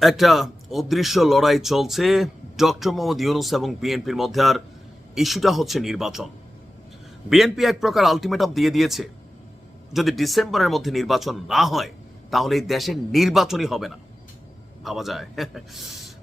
একটা অদৃশ্য লড়াই চলছে। ডক্টর মোহাম্মদ ইউনুস এবং বিএনপির মধ্যে আর ইস্যুটা হচ্ছে নির্বাচন। বিএনপি এক প্রকার আলটিমেটাম দিয়ে দিয়েছে। যদি ডিসেম্বরের মধ্যে নির্বাচন না হয়, তাহলে এই দেশের নির্বাচনই হবে না। ভাবা যায়।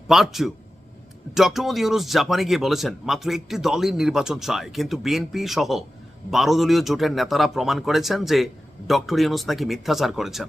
Part two doctor Mohammad Yunus জাপানে গিয়ে বলেছেন, মাত্র একটি দলই নির্বাচন চায়, কিন্তু বিএনপি সহ বারো দলীয় জোটের নেতারা প্রমাণ করেছেন যে ডক্টর ইউনুস নাকি মিথ্যাচার করেছেন।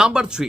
নাম্বার থ্রি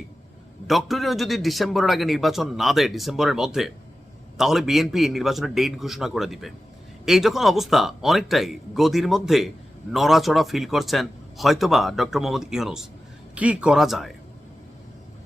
ডক্টরিও যদি ডিসেম্বরের আগে নির্বাচন না দেয় ডিসেম্বরের মধ্যে, তাহলে বিএনপি নির্বাচনের ডেট ঘোষণা করে দিবে। এই যখন অবস্থা, অনেকটাই গদির মধ্যে নড়াচড়া ফিল করছেন হয়তোবা ডক্টর মোহাম্মদ ইউনুস। কি করা যায়?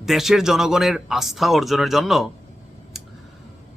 দেশের জনগণের আস্থা অর্জনের জন্য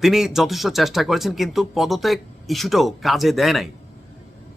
তিনি যথেষ্ট চেষ্টা করেছেন, কিন্তু পদত্যাগ ইস্যুটাও কাজে দেয় নাই।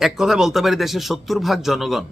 এক কথায় বলতে পারি, দেশের সত্তর ভাগ জনগণ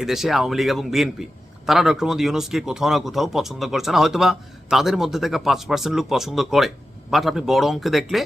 এই দেশে আওয়ামী লীগ এবং বিএনপি তারা ডক্টর মোহাম্মদ ইউনুসকে কোথাও না কোথাও পছন্দ করছে না। হয়তোবা তাদের মধ্যে থেকে পাঁচ পার্সেন্ট লোক পছন্দ করে। বাট আপনি বড় অঙ্কে দেখলে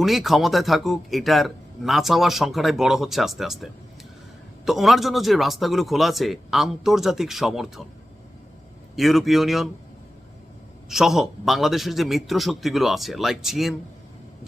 উনি ক্ষমতায় থাকুক, এটার না চাওয়ার সংখ্যাটাই বড় হচ্ছে আস্তে আস্তে। তো ওনার জন্য যে রাস্তাগুলো খোলা আছে, আন্তর্জাতিক সমর্থন, ইউরোপীয় ইউনিয়ন সহ বাংলাদেশের যে মিত্র শক্তিগুলো আছে লাইক চীন,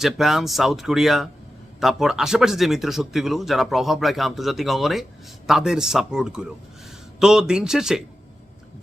জাপান, সাউথ কোরিয়া, তারপর আশেপাশে যে মিত্র শক্তিগুলো, যারা প্রভাব রাখে আন্তর্জাতিক অঙ্গনে, তাদের সাপোর্টগুলো তো দিন শেষে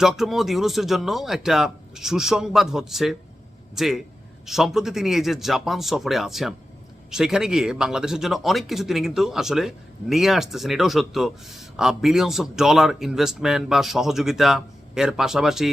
ডক্টর মোহাম্মদ ইউনুসের জন্য একটা সুসংবাদ হচ্ছে যে, সম্প্রতি তিনি এই যে জাপান সফরে আছেন, সেখানে গিয়ে বাংলাদেশের জন্য অনেক কিছু তিনি কিন্তু আসলে নিয়ে আসতেছেন। এটাও সত্য। বিলিয়নস অফ ডলার ইনভেস্টমেন্ট বা সহযোগিতা, এর পাশাপাশি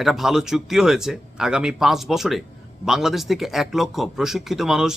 একটা ভালো চুক্তিও হয়েছে। আগামী পাঁচ বছরে বাংলাদেশ থেকে এক লক্ষ প্রশিক্ষিত মানুষ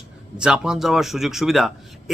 জাপান যাওয়ার সুযোগ সুবিধা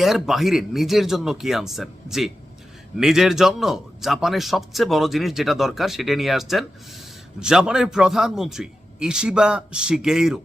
এর বাহিরে নিজের জন্য কি আনছেন? জি। নিজের জন্য জাপানের সবচেয়ে বড় জিনিস যেটা দরকার সেটা নিয়ে আসছেন জাপানের প্রধানমন্ত্রী ইশিবা শিগেইরো।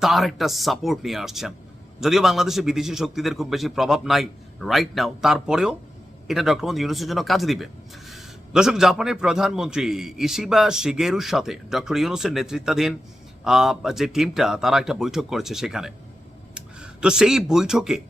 তার একটা সাপোর্ট নিয়ে আসছেন। যদিও বাংলাদেশে বিদেশি শক্তিদের খুব বেশি প্রভাব নাই রাইট নাও তারপরেও এটা ডক্টর মোহাম্মদ ইউনুসের জন্য কাজ দিবে। দর্শক, জাপানের প্রধানমন্ত্রী ইশিবা শিগেরুর সাথে ডক্টর ইউনুসের নেতৃত্বাধীন যে টিমটা, তারা একটা বৈঠক করেছে সেখানে। তো সেই বৈঠকে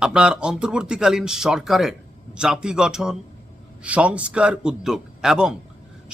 আপনার অন্তর্বর্তীকালীন সরকারের জাতি গঠন, সংস্কার উদ্যোগ এবং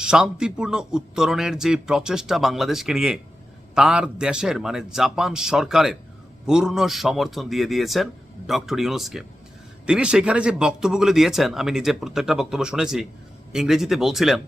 শান্তিপূর্ণ উত্তরণের যে প্রচেষ্টা বাংলাদেশকে নিয়ে তার দেশের মানে জাপান সরকারের পূর্ণ সমর্থন দিয়ে দিয়েছেন ডক্টর ইউনুসকে। তিনি সেখানে যে বক্তব্যগুলো দিয়েছেন, আমি নিজে প্রত্যেকটা বক্তব্য শুনেছি, ইংরেজিতে বলছিলেন,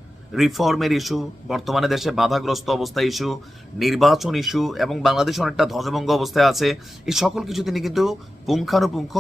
রিফর্মের ইস্যু, বর্তমানে দেশে বাধাগ্রস্ত অবস্থা ইস্যু, নির্বাচন ইস্যু এবং বাংলাদেশ অনেকটা ধ্বজভঙ্গ অবস্থায় আছে। এই সকল কিছু তিনি কিন্তু পুঙ্খানুপুঙ্খ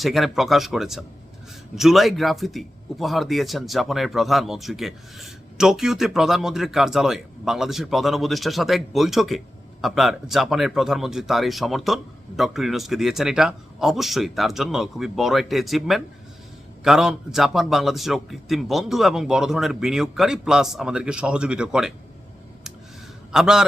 সেখানে প্রকাশ করেছেন। জুলাই গ্রাফিতি উপহার দিয়েছেন জাপানের প্রধানমন্ত্রীকে। টোকিওতে প্রধানমন্ত্রীর কার্যালয়ে বাংলাদেশের প্রধান উপদেষ্টার সাথে এক বৈঠকে আপনার জাপানের প্রধানমন্ত্রী তার এই সমর্থন ডক্টর ইউনুসকে দিয়েছেন। এটা অবশ্যই তার জন্য খুবই বড় একটা অ্যাচিভমেন্ট কারণ জাপান বাংলাদেশের অকৃত্রিম বন্ধু এবং বড় ধরনের বিনিয়োগকারী প্লাস আমাদেরকে সহযোগিতা করে। আপনার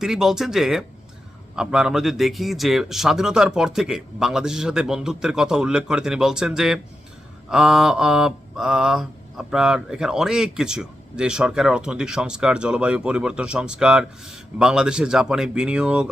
তিনি বলছেন যে, আপনার আমরা যদি দেখি যে স্বাধীনতার পর থেকে বাংলাদেশের সাথে বন্ধুত্বের কথা উল্লেখ করে তিনি বলছেন যে আপনার এখানে অনেক কিছু। যে সরকারের অর্থনৈতিক সংস্কার, জলবায়ু পরিবর্তন সংস্কার বাংলাদেশে জাপানি বিনিয়োগ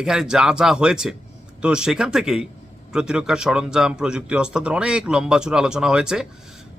এখানে যা যা হয়েছে। তো সেখান থেকেই প্রতিরক্ষার সরঞ্জাম, প্রযুক্তি হস্তান্তর অনেক লম্বা চূড়া আলোচনা হয়েছে।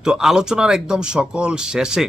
তো আলোচনার একদম সকল শেষে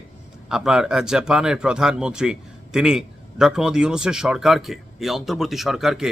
আপনার জাপানের প্রধানমন্ত্রী, তিনি ডক্টর মোদী ইউনুসের সরকারকে, এই অন্তর্বর্তী সরকারকে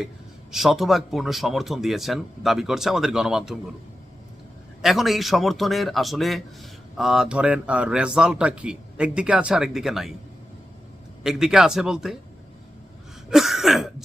শতভাগ পূর্ণ সমর্থন দিয়েছেন, দাবি করছে আমাদের গণমাধ্যমগুলো। এখন এই সমর্থনের আসলে ধরেন রেজাল্টটা কি? একদিকে আছে আর একদিকে নাই। একদিকে আছে বলতে,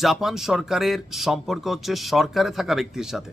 জাপান সরকারের সম্পর্ক হচ্ছে সরকারে থাকা ব্যক্তির সাথে।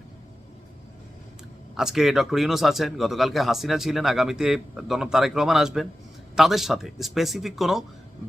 আজকে ডক্টর ইউনুস আছেন, গতকালকে হাসিনা ছিলেন, আগামীতে জনাব তারেক রহমান আসবেন। তাদের সাথে স্পেসিফিক কোনো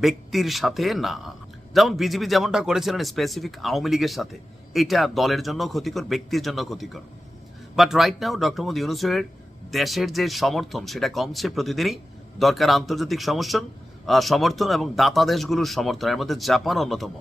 ব্যক্তির সাথে না। যেমন বিজেপি যেমনটা করেছিলেন স্পেসিফিক আওয়ামী লীগের সাথে। এটা দলের জন্য ক্ষতিকর, ব্যক্তির জন্য ক্ষতিকর। But right now doctor Modi ইউনুসের দেশের যে সমর্থন, সেটা কমছে প্রতিদিনই। দরকার আন্তর্জাতিক সমর্থন সমর্থন এবং দাতা দেশগুলোর সমর্থন। এর মধ্যে জাপান অন্যতম।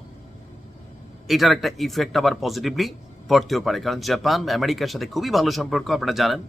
এটার একটা ইফেক্ট আবার পজিটিভলি পড়তেও পারে। কারণ জাপান, আমেরিকার সাথে খুবই ভালো সম্পর্ক, আপনারা জানেন।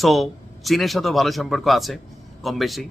সো চীনের সাথেও ভালো সম্পর্ক আছে, কম বেশি।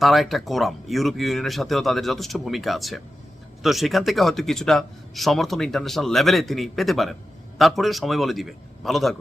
তারা একটা কোরাম। ইউরোপীয় ইউনিয়নের সাথেও তাদের যথেষ্ট ভূমিকা আছে। তো সেখান থেকে হয়তো কিছুটা সমর্থন ইন্টারন্যাশনাল লেভেলে তিনি পেতে পারেন। তারপরেও সময় বলে দিবে। ভালো থাকুন।